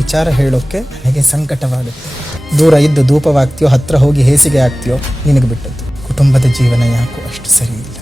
ವಿಚಾರ ಹೇಳೋಕ್ಕೆ ನನಗೆ ಸಂಕಟವಾಗುತ್ತೆ. ದೂರ ಇದ್ದು ಧೂಪವಾಗ್ತೀಯೋ ಹತ್ರ ಹೋಗಿ ಹೇಸಿಗೆ ಆಗ್ತೀಯೋ ನಿನಗೆ ಬಿಟ್ಟದ್ದು. ಕುಟುಂಬದ ಜೀವನ ಯಾಕೋ ಅಷ್ಟು ಸರಿ ಇಲ್ಲ.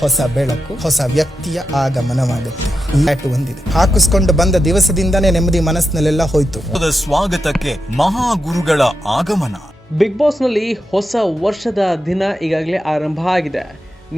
ಹೊಸ ಬೆಳಕು ಹೊಸ ವ್ಯಕ್ತಿಯ ಆಗಮನವಾಗುತ್ತೆ. ಟ್ಯಾಟು ಒಂದಿದೆ. ಹಾಕಿಸ್ಕೊಂಡು ಬಂದ ದಿವಸದಿಂದನೇ ನೆಮ್ಮದಿ ಮನಸ್ಸಿನಲ್ಲೆಲ್ಲ ಹೋಯ್ತು. ಸ್ವಾಗತಕ್ಕೆ ಮಹಾಗುರುಗಳ ಆಗಮನ. ಬಿಗ್ ಬಾಸ್ನಲ್ಲಿ ಹೊಸ ವರ್ಷದ ದಿನ ಈಗಾಗಲೇ ಆರಂಭ ಆಗಿದೆ.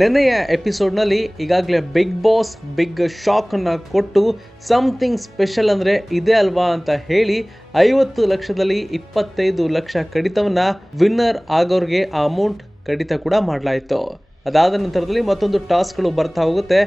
ನೆನ್ನೆಯ ಎಪಿಸೋಡ್ನಲ್ಲಿ ಈಗಾಗಲೇ ಬಿಗ್ ಬಾಸ್ ಬಿಗ್ ಶಾಕನ್ನು ಕೊಟ್ಟು ಸಮಥಿಂಗ್ ಸ್ಪೆಷಲ್ ಅಂದರೆ ಇದೆ ಅಲ್ವಾ ಅಂತ ಹೇಳಿ ಐವತ್ತು ಲಕ್ಷದಲ್ಲಿ ಇಪ್ಪತ್ತೈದು ಲಕ್ಷ ಕಡಿತವನ್ನು ವಿನ್ನರ್ ಆಗೋರಿಗೆ ಆ ಅಮೌಂಟ್ ಕಡಿತ ಕೂಡ ಮಾಡಲಾಯಿತು. ಅದಾದ ನಂತರದಲ್ಲಿ ಮತ್ತೊಂದು ಟಾಸ್ಕ್ಗಳು ಬರ್ತಾ ಹೋಗುತ್ತೆ.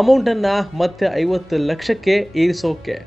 ಅಮೌಂಟನ್ನು ಮತ್ತೆ ಐವತ್ತು ಲಕ್ಷಕ್ಕೆ ಏರಿಸೋಕೆ.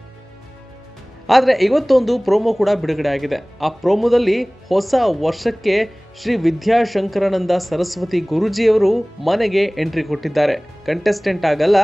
ಆದರೆ ಇವತ್ತೊಂದು ಪ್ರೋಮೋ ಕೂಡ ಬಿಡುಗಡೆ ಆಗಿದೆ. ಆ ಪ್ರೋಮೋದಲ್ಲಿ ಹೊಸ ವರ್ಷಕ್ಕೆ ಶ್ರೀ ವಿದ್ಯಾಶಂಕರಾನಂದ ಸರಸ್ವತಿ ಗುರುಜಿಯವರು ಮನೆಗೆ ಎಂಟ್ರಿ ಕೊಟ್ಟಿದ್ದಾರೆ. ಕಂಟೆಸ್ಟೆಂಟ್ ಆಗಲ್ಲ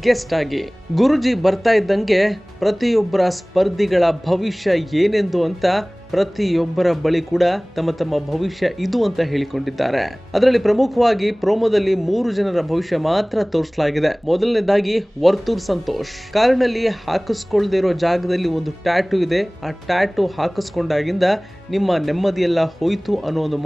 ಗೆಸ್ಟ್ ಆಗಿ. ಗುರುಜಿ ಬರ್ತಾ ಇದ್ದಂಗೆ ಪ್ರತಿಯೊಬ್ಬರ ಸ್ಪರ್ಧಿಗಳ ಭವಿಷ್ಯ ಏನೆಂದು ಅಂತ ಪ್ರತಿಯೊಬ್ಬರ ಬಳಿ ಕೂಡ ತಮ್ಮ ತಮ್ಮ ಭವಿಷ್ಯ ಇದು ಅಂತ ಹೇಳಿಕೊಂಡಿದ್ದಾರೆ. ಅದರಲ್ಲಿ ಪ್ರಮುಖವಾಗಿ ಪ್ರೋಮೋದಲ್ಲಿ ಮೂರು ಜನರ ಭವಿಷ್ಯ ಮಾತ್ರ ತೋರಿಸಲಾಗಿದೆ. ಮೊದಲನೇದಾಗಿ ವರ್ತೂರ್ ಸಂತೋಷ್. ಕಾರಿನಲ್ಲಿ ಹಾಕಿಸ್ಕೊಳ್ದೇ ಇರೋ ಜಾಗದಲ್ಲಿ ಒಂದು ಟ್ಯಾಟು ಇದೆ. ಆ ಟ್ಯಾಟು ಹಾಕಿಸ್ಕೊಂಡಾಗಿಂದ ನಿಮ್ಮ ನೆಮ್ಮದಿಯೆಲ್ಲ ಹೋಯ್ತು ಅನ್ನೋ ಒಂದು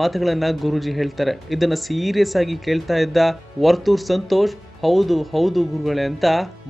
ಮಾತುಗಳನ್ನ ಗುರುಜಿ ಹೇಳ್ತಾರೆ. ಇದನ್ನ ಸೀರಿಯಸ್ ಆಗಿ ಕೇಳ್ತಾ ಇದ್ದ ವರ್ತೂರ್ ಸಂತೋಷ್, ಹೌದು ಹೌದು ಗುರುಗಳೇ ಅಂತ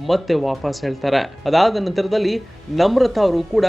ಮತ್ತೆ ವಾಪಸ್ ಹೇಳ್ತಾರೆ. ಅದಾದ ನಂತರದಲ್ಲಿ ನಮ್ರತಾ ಅವರು ಕೂಡ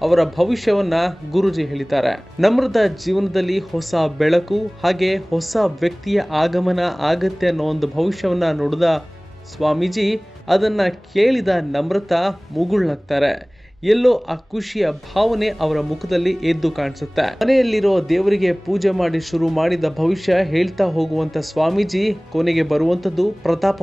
ಅವರ ಭವಿಷ್ಯವನ್ನ ಗುರುಜಿ ಹೇಳಿದ್ದಾರೆ. ನಮ್ರದ ಜೀವನದಲ್ಲಿ ಹೊಸ ಬೆಳಕು ಹಾಗೆ ಹೊಸ ವ್ಯಕ್ತಿಯ ಆಗಮನ ಆಗತ್ತೆ ಅನ್ನೋ ಒಂದು ಭವಿಷ್ಯವನ್ನ ನೋಡಿದ ಸ್ವಾಮೀಜಿ ಅದನ್ನ ಕೇಳಿದ ನಮ್ರತ ಮುಗುಳ್ನಗ್ತಾರೆ. ಎಲ್ಲೋ ಆ ಖುಷಿಯ ಭಾವನೆ ಅವರ ಮುಖದಲ್ಲಿ ಎದ್ದು ಕಾಣಿಸುತ್ತೆ. ಮನೆಯಲ್ಲಿರೋ ದೇವರಿಗೆ ಪೂಜೆ ಮಾಡಿ ಶುರು ಮಾಡಿದ ಭವಿಷ್ಯ ಹೇಳ್ತಾ ಹೋಗುವಂತ ಸ್ವಾಮೀಜಿ ಕೊನೆಗೆ ಬರುವಂತದ್ದು ಪ್ರತಾಪ್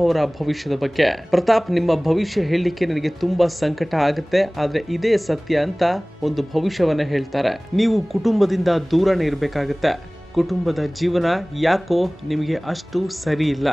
ಅವರ ಭವಿಷ್ಯದ ಬಗ್ಗೆ. ಪ್ರತಾಪ್, ನಿಮ್ಮ ಭವಿಷ್ಯ ಹೇಳಲಿಕ್ಕೆ ನನಗೆ ತುಂಬಾ ಸಂಕಟ ಆಗುತ್ತೆ, ಆದ್ರೆ ಇದೇ ಸತ್ಯ ಅಂತ ಒಂದು ಭವಿಷ್ಯವನ್ನ ಹೇಳ್ತಾರೆ. ನೀವು ಕುಟುಂಬದಿಂದ ದೂರನೇ ಇರಬೇಕಾಗತ್ತೆ. ಕುಟುಂಬದ ಜೀವನ ಯಾಕೋ ನಿಮಗೆ ಅಷ್ಟು ಸರಿ ಇಲ್ಲ.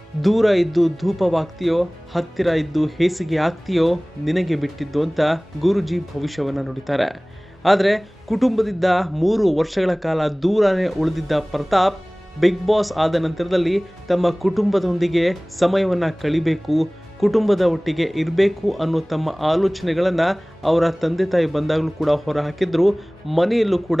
ದೂರ ಇದ್ದು ಧೂಪವಾಗ್ತೀಯೋ, ಹತ್ತಿರ ಇದ್ದು ಹೇಸಿಗೆ ಆಗ್ತೀಯೋ, ನಿನಗೆ ಬಿಟ್ಟಿದ್ದು ಅಂತ ಗುರುಜಿ ಭವಿಷ್ಯವನ್ನು ನುಡಿತಾರೆ. ಆದರೆ ಕುಟುಂಬದಿಂದ ಮೂರು ವರ್ಷಗಳ ಕಾಲ ದೂರನೇ ಉಳಿದಿದ್ದ ಪ್ರತಾಪ್, ಬಿಗ್ ಬಾಸ್ ಆದ ನಂತರದಲ್ಲಿ ತಮ್ಮ ಕುಟುಂಬದೊಂದಿಗೆ ಸಮಯವನ್ನು ಕಳಿಬೇಕು, ಕುಟುಂಬದ ಒಟ್ಟಿಗೆ ಇರಬೇಕು ಅನ್ನೋ ತಮ್ಮ ಆಲೋಚನೆಗಳನ್ನು ಅವರ ತಂದೆ ತಾಯಿ ಬಂದಾಗಲೂ ಕೂಡ ಹೊರಹಾಕಿದ್ರು. ಮನೆಯಲ್ಲೂ ಕೂಡ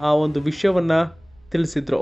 ಆ ಒಂದು ವಿಷಯವನ್ನು ತಿಳಿಸಿದ್ರು.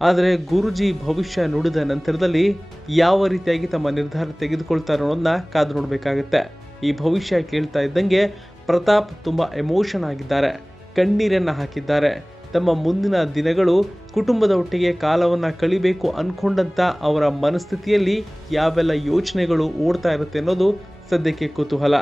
ಆದರೆ ಗುರುಜಿ ಭವಿಷ್ಯ ನುಡಿದ ನಂತರದಲ್ಲಿ ಯಾವ ರೀತಿಯಾಗಿ ತಮ್ಮ ನಿರ್ಧಾರ ತೆಗೆದುಕೊಳ್ತಾರೆ ಅನ್ನೋದನ್ನ ಕಾದು ನೋಡಬೇಕಾಗುತ್ತೆ. ಈ ಭವಿಷ್ಯ ಕೇಳ್ತಾ ಇದ್ದಂಗೆ ಪ್ರತಾಪ್ ತುಂಬ ಎಮೋಷನ್ ಆಗಿದ್ದಾರೆ. ಕಣ್ಣೀರನ್ನು ಹಾಕಿದ್ದಾರೆ. ತಮ್ಮ ಮುಂದಿನ ದಿನಗಳು ಕುಟುಂಬದ ಒಟ್ಟಿಗೆ ಕಾಲವನ್ನು ಕಳಿಬೇಕು ಅಂದ್ಕೊಂಡಂಥ ಅವರ ಮನಸ್ಥಿತಿಯಲ್ಲಿ ಯಾವೆಲ್ಲ ಯೋಚನೆಗಳು ಓಡ್ತಾ ಇರುತ್ತೆ ಅನ್ನೋದು ಸದ್ಯಕ್ಕೆ ಕುತೂಹಲ.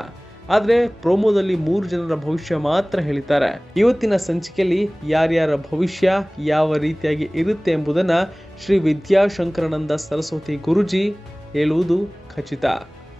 ಆದರೆ ಪ್ರೋಮೋದಲ್ಲಿ ಮೂರು ಜನರ ಭವಿಷ್ಯ ಮಾತ್ರ ಹೇಳಿದ್ದಾರೆ. ಇವತ್ತಿನ ಸಂಚಿಕೆಯಲ್ಲಿ ಯಾರ್ಯಾರ ಭವಿಷ್ಯ, ಯಾವ ರೀತಿಯಾಗಿ ಇರುತ್ತೆ ಎಂಬುದನ್ನು ಶ್ರೀ ವಿದ್ಯಾಶಂಕರಾನಂದ ಸರಸ್ವತಿ ಗುರುಜಿ ಹೇಳುವುದು ಖಚಿತ.